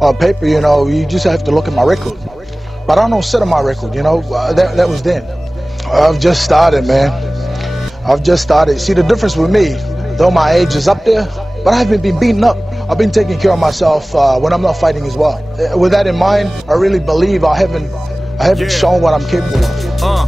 on paper, you know, you just have to look at my record. But I don't sit on my record, you know. Uh, that that was then. I've just started, man. I've just started. See the difference with me, though my age is up there, but I haven't been beaten up. I've been taking care of myself uh, when I'm not fighting as well. Uh, With that in mind, I really believe I haven't I haven't Yeah. shown what I'm capable of. Uh,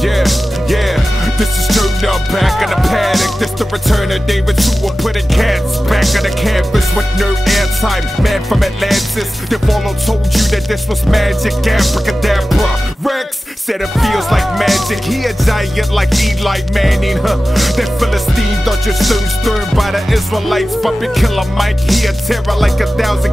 yeah, yeah. This is turned up back in the paddock. This the return of David Tua putting cats back on the canvas with no airtime. Man from Atlantis, the follow told you that this was magic. Abracadabra. Rex said it feels like magic. He a giant like Eli Manning, huh? That Philistine dodger soon stirred by the Israelites. Puppy killer Mike, he a terror like a thousand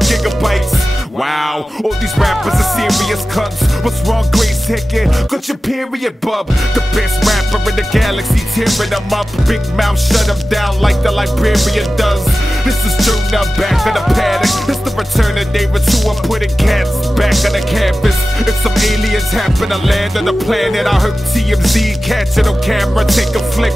gigabytes. Wow, all these rappers are serious cunts. What's wrong, Grace Hickey? Got your period, bub. The best rapper in the galaxy, tearing them up. Big mouth, shut them down like the librarian does. This is Jonah back in the paddock. This the return of David Tua putting cats back on the campus. If some aliens happen to land on the planet, I hope TMZ catch it on camera, take a flick.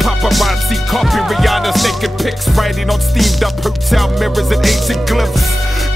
Paparazzi copy Rihanna's naked pics, writing on steamed up hotel mirrors and ancient glyphs.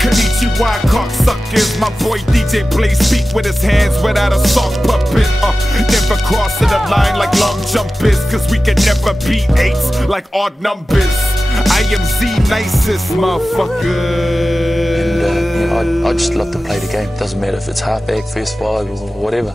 Konnichiwa cocksuckers, my boy DJ Blaze speak with his hands without a sock puppet. Uh, never crossing the line like long jumpers, cause we can never beat eights like odd numbers. I am Z nicest, motherfucker. And uh, I, I just love to play the game. Doesn't matter if it's halfback, first five, or whatever.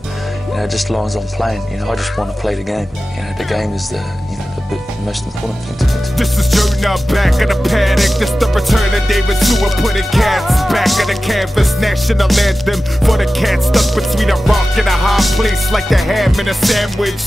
You know, just as long as I'm playing. You know, I just want to play the game. You know, the game is the you know the, the most important thing to me. This is Jonah back in the paddock. This the return of David Tua putting cats back on the canvas. National anthem for the cats stuck between a rock and a hard place like the ham in a sandwich.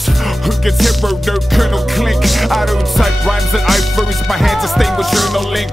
Who gets hero? No Colonel Klink. I don't type rhymes and I froze my hands are stained with journal ink.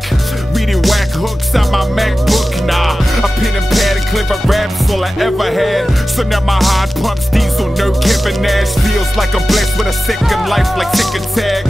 Reading whack hooks on my MacBook. Nah, a pen and pad and clever raps all I ever had. So now my hard pumps diesel. No Kevin Nash feels like I'm blessed with a second life like Tekken Tag.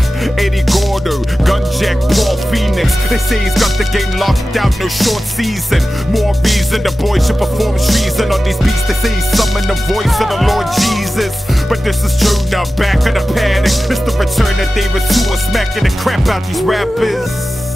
Gordo, Gunjack, Paul Phoenix. They say he's got the game locked out, no short season. More reason the boy should perform treason on these beats. They say he summoned the voice of the Lord Jesus. But this is true now, back in the panic. It's the return of David Tua smacking the crap out these rappers.